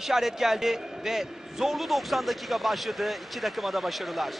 işaret geldi ve zorlu 90 dakika başladı. İki takıma da başarılar.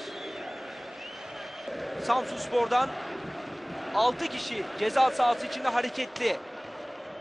Samsun Spor'dan 6 kişi ceza sahası içinde hareketli.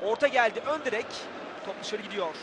Orta geldi ön direk. Top dışarı gidiyor.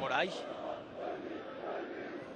Koray.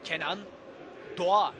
Kenan. Doğa.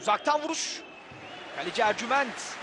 Uzaktan vuruş. Kaleci Ercüment.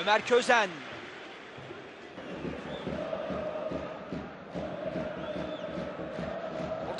Ömer Közen.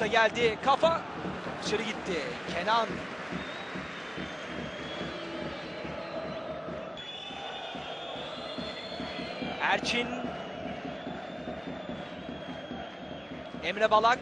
Orta geldi. Kafa. Dışarı gitti. Kenan. Erçin. Emre Balak.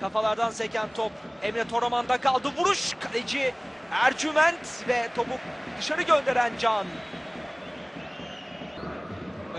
Kafalardan seken top. Emre Toraman'da kaldı. Vuruş. Kaleci Ercüment ve topu dışarı gönderen Can.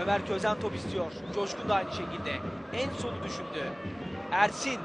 Ömer Közen top istiyor. Coşkun da aynı şekilde. En solu düşündü. Ersin.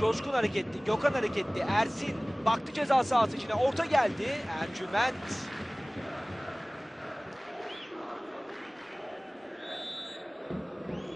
Coşkun hareketli. Gökhan hareketli. Ersin. Baktı ceza sahası içine. Orta geldi. Ercüment.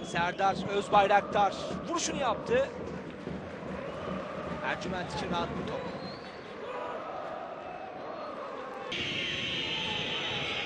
Serdar Özbayraktar vuruşunu yaptı. Ercüment için rahat bir top.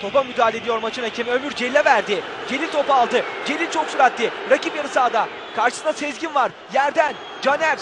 Topa müdahale ediyor maçın hakemi Ömür Celil'e verdi. Celil topu aldı. Celil çok süratli. Rakip yarı sahada. Karşısında Sezgin var. Yerden Caner.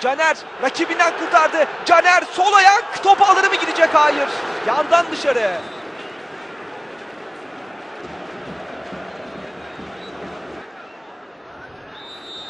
Caner rakibinden kurtardı. Caner sol ayak. Topu alır mı gidecek? Hayır. Yandan dışarı.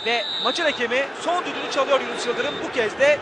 Ve maçın hakemi son düdüğünü çalıyor Yunus Yıldırım. Bu kez de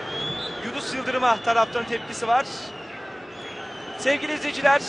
Yunus Yıldırım'a taraftarın tepkisi var. Sevgili izleyiciler,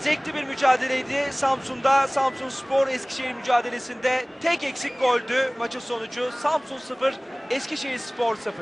zevkli bir mücadeleydi. Samsun'da Samsun Spor Eskişehir mücadelesinde tek eksik goldü maçın sonucu. Samsun 0, Eskişehir Spor 0.